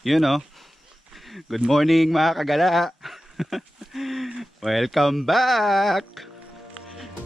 You know. Good morning mga kagala. Welcome back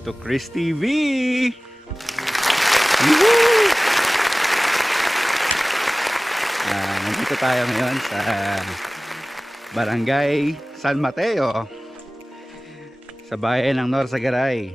to Chris TV. Woohoo! Ah, nandito tayo ngayon sa Barangay San Mateo sa bayan ng Norsagaray.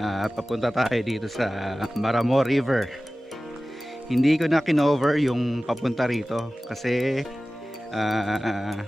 Ah, papunta tayo dito sa Maramo River. Hindi ko na kinover yung papunta rito kasi ah,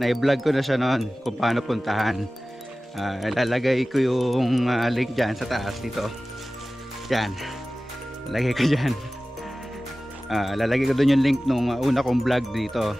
na-vlog ko na siya noon kung paano puntahan. Ah, lalagay ko yung ah, link dyan sa taas dito. Yan. Lalagay ko dyan. Ah, lalagay ko doon yung link nung uh, una kong vlog dito.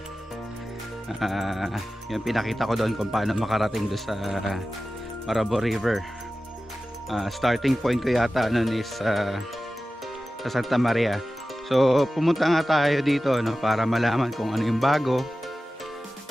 Ah, yung pinakita ko doon kung paano makarating doon sa Marabo River. Ah, starting point ko yata noon is ah, sa Santa Maria. So pumunta nga tayo dito no para malaman kung ano yung bago.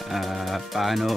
Ah, paano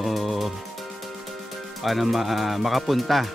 paano ma- makapunta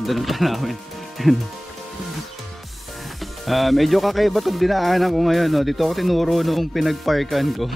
doon ng tanawin. Ah, medyo kakaiba tong dinaanan ko ngayon no. Dito ako tinuro nung pinagparkan ko.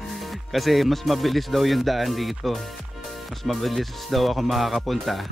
Kasi mas mabilis daw yung daan dito. Mas mabilis daw ako makakapunta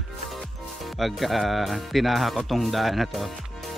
pag ah, tinaha ko tong daan na to.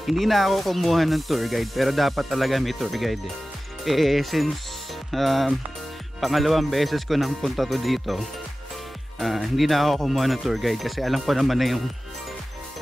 Hindi na ako kumuha ng tour guide pero dapat talaga may tour guide eh. Eh since um, pangalawang beses ko nang punta to dito, ah, hindi na ako kumuha ng tour guide kasi alam ko naman na yung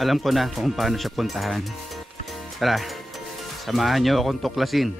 alam ko na kung paano siya puntahan. Tara, samahan niyo akong tuklasin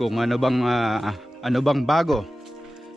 kung ano bang ah, ano bang bago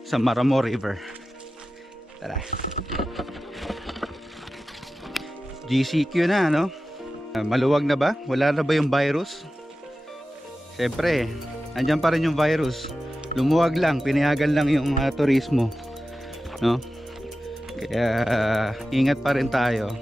sa Maramo River. Tara. GCQ na no? Ah, maluwag na ba? Wala na ba yung virus? Siyempre, andyan pa rin yung virus. Lumuwag lang, pinayagan lang yung ah, turismo. No? Kaya ah, ingat pa rin tayo.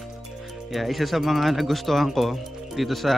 Kaya isa sa mga nagustuhan ko dito sa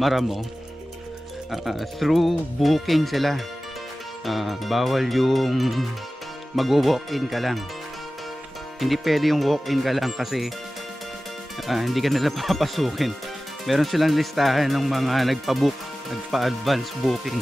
Maramo ah, through booking sila. Ah, bawal yung magwo-walk-in ka lang. Hindi pwede yung walk-in ka lang kasi ah, hindi ka nila papasukin. Meron silang listahan ng mga nagpa-book, nagpa-advance booking.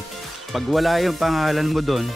Pag wala yung pangalan mo doon,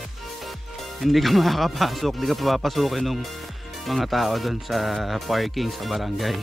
hindi ka makakapasok, hindi ka papapasukin ng mga tao doon sa parking sa barangay.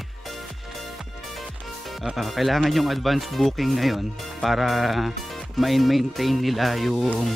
Ah, kailangan yung advance booking ngayon para ma-maintain nila yung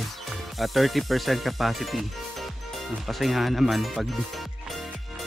ah, 30% capacity. Ah, kasi nga naman pag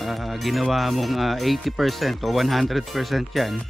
ah, ginawa mong ah, 80% o 100% yan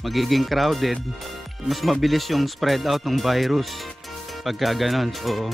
magiging crowded mas mabilis yung spread out ng virus pagka ganon. So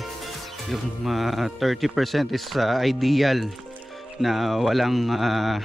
yung ah, 30% is ah, ideal na walang ah,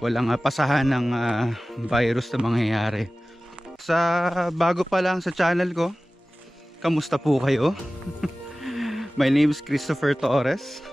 walang ah, pasahan ng ah, virus na mangyayari. Sa bago pa lang sa channel ko kamusta po kayo? My name is Christopher Torres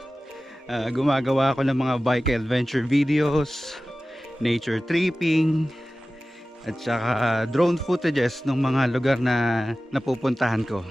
Ah, gumagawa ako ng mga bike adventure videos nature tripping at saka drone footages ng mga lugar na napupuntahan ko.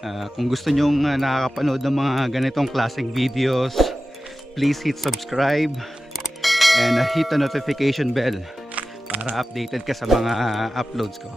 Ah, kung gusto nyong uh, nakakapanood ng mga ganitong klaseng videos please hit subscribe and uh, hit the notification bell para updated ka sa mga uh, uploads ko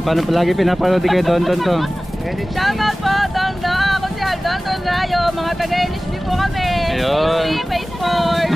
paano palagi pinapanood kay Don Don to? Shoutout po, Don Don. Ako si Aldoto Rayo. Mga taga-LSB po kami. Ayun. LSB, Phase 4.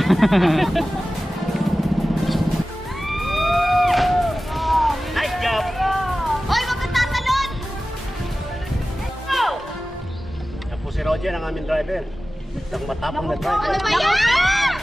Nice job! Hoy, wag kang tatalon! Yan po si Roger, ang aming driver. Isang matapang na driver. Ano ba yan?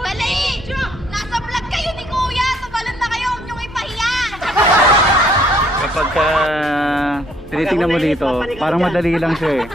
Dali! Nasa vlog kayo ni Kuya! Tumalon na kayo! Huwag niyong ipahiya! Kapag ka tinitingnan mo dito, parang madali lang siya eh.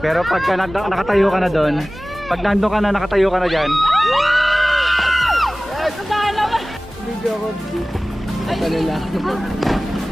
Pero pagka na, nakatayo ka na doon, pag nando ka na, nakatayo ka na dyan,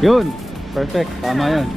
yun, perfect, tama yun.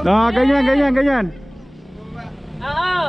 Ah, ganyan, ganyan, ganyan. Oo.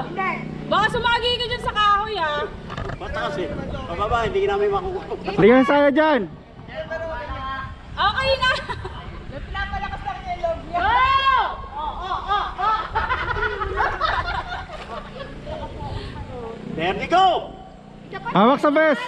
Baka sumagi ka dyan sa kahoy ah. Mataas eh. Pababa, hindi namin makukuha. Ka saya dyan. Okay na! Pinapalakas lang yung loob niya. Oh! Oh, oh, oh, oh! There we go! Hawak sa best.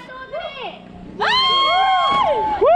Woo!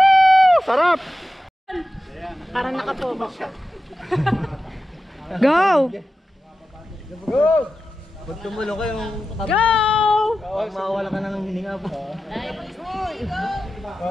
Sarap! Parang nakapokus siya. Go! Pag tumulo ka yung Go! pag mawala ka ng hininga po.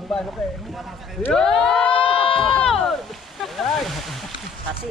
Paano ka eh?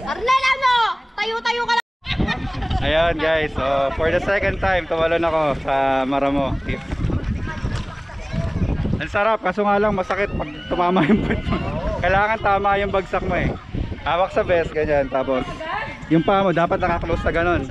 Arnel, ano? Tayo-tayo ka lang. Ayan guys, so for the second time tumalon ako sa Maramo. Ang sarap, kaso nga lang masakit pag tumama yung puwet mo. Kailangan tama yung bagsak mo eh. Hawak sa vest, ganyan. Tapos, yung paa mo dapat nakaklose na ganon.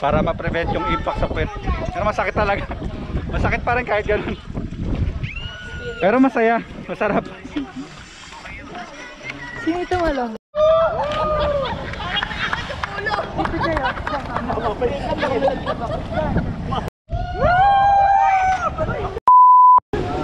Para ma-prevent yung impact sa puwet. Pero masakit talaga. Masakit pa rin kahit ganon. Pero masaya, masarap.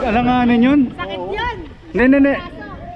Alanganin yun. Sakit. Hindi, hindi, hindi.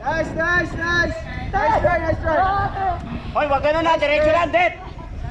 Nice, nice, nice! Nice try, nice try! Hoy, wag ganun na, diretso lang, Det!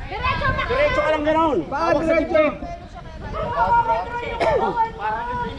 Diretso na. Diretso ka lang ganun! Paa, diretso!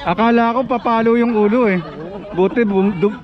Akala ko papalo yung ulo eh. Buti bum, du,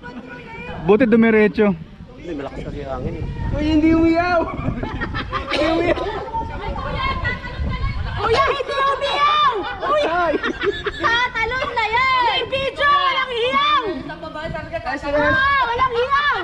buti dumiretso. Hindi, malakas kasi yung hangin eh. Uy, hindi umiyaw! Hindi umiyaw! Kuya, hindi umiyaw! Kuya! Tatalon na yan! May video! Walang hiyaw! Walang hiyaw!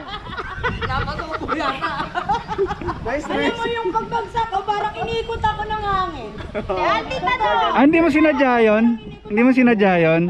Nice, Alam nice! mo yung pagbagsak ko, parang inikot ako ng hangin. Kaya tita to! Ah, hindi mo sinadya yun? Hindi mo sinadya yun?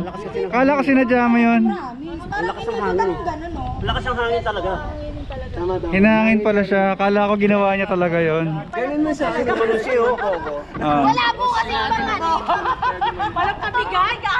Kala ko sinadya mo yun. Parang lakas ng hangin. gano'n, oh. Malakas ang hangin talaga. Tama daw. Hinangin pala siya. Kala ko ginawa niya talaga yun. Ganun mo sa akin. Naman siya, oh. Ah. Wala po kasi yung mga Walang pabigay ka?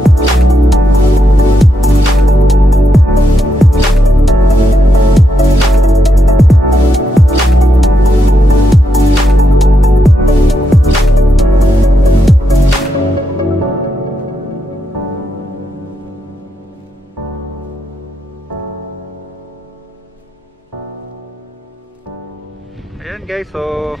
Ayan guys, so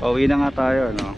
pauwi na nga tayo, no.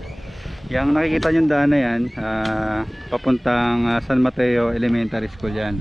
Yang nakikita nyo daan na yan, ah, papuntang ah, San Mateo Elementary School yan.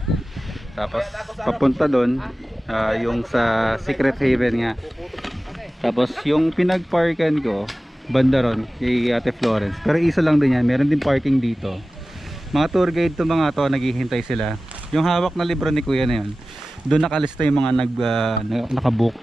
Tapos papunta doon, ah, yung sa Secret Haven nga. Tapos yung pinagparkan ko, banda ron, kay Ate Florence. Pero isa lang din yan, meron din parking dito. Mga tour guide to mga to, naghihintay sila. Yung hawak na libro ni Kuya na yun, doon nakalista yung mga nag, na- nakabook.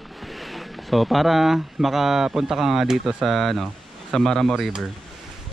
So para makapunta ka nga dito sa ano, sa Maramo River,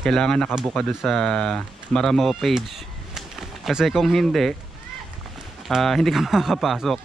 kailangan nakabook ka doon sa Maramo page. Kasi kung hindi, ah, hindi ka makakapasok.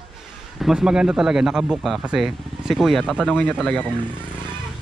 Mas maganda talaga nakabook ka kasi si Kuya tatanungin niya talaga kung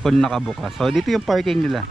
kung nakabook ka. So dito yung parking nila.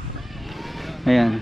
Ayan.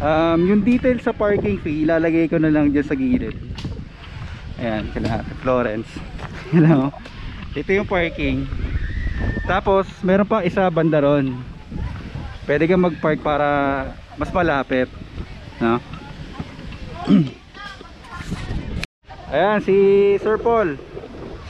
Um, yung details sa parking fee ilalagay ko na lang dyan sa gilid. Ayan, Ate Florence. Hello. Dito yung parking. Tapos, meron pa isa banda ron. Pwede kang mag-park para mas malapit. No? Ayan, si Sir Paul.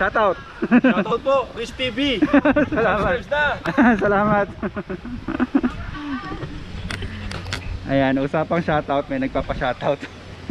Shout out. Shoutout po, Chris TV. Salamat. Salamat. Ayan, usapang shoutout, may nagpapa-shoutout.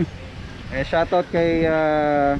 eh, shoutout kay ah,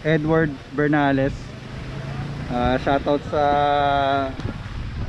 Edward Bernales. Ah, shoutout sa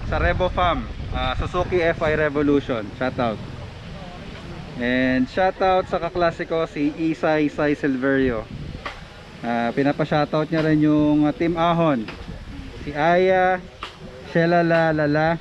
sa Revo Fam, ah, Suzuki FI Revolution. Shoutout. And shoutout sa kaklase ko si Isay Isay Silverio. Ah, pinapa-shoutout niya rin yung ah, Team Ahon. Si Aya, Sheila Lala,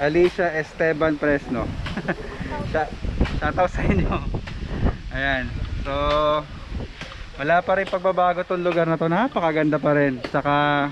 Alicia Esteban Fresno. Shout shoutout sa inyo. Ayan. So, wala pa rin pagbabago tong lugar na to. Napakaganda pa rin. Saka,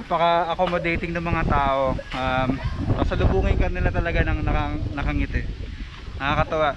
napaka-accommodating ng mga tao. Um, pasalubungin ka nila talaga ng nakang, nakangiti. Nakakatawa.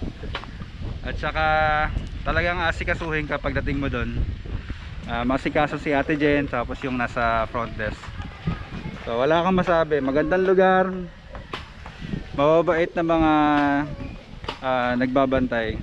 At saka, talagang asikasuhin ka pagdating mo doon. Ah, masikaso si Ate Jen tapos yung nasa front desk. So wala kang masabi, magandang lugar. Mababait na mga ah, nagbabantay.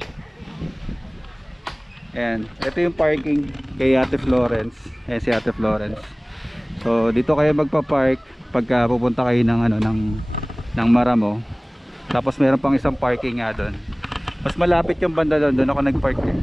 Ayan, ito yung parking kay Ate Florence. Ayan si Ate Florence. So dito kayo magpa-park pagka pupunta kayo ng ano ng ng Maramo. Tapos meron pang isang parking nga doon. Mas malapit yung banda doon, doon ako nag-park. Eh.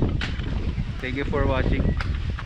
Thank you for watching.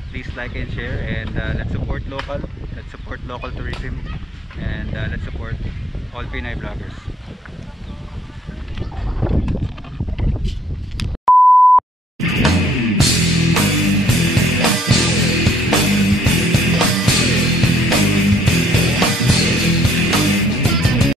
Please like and share and uh, let's support local. Let's support local tourism and uh, let's support all Pinay vloggers.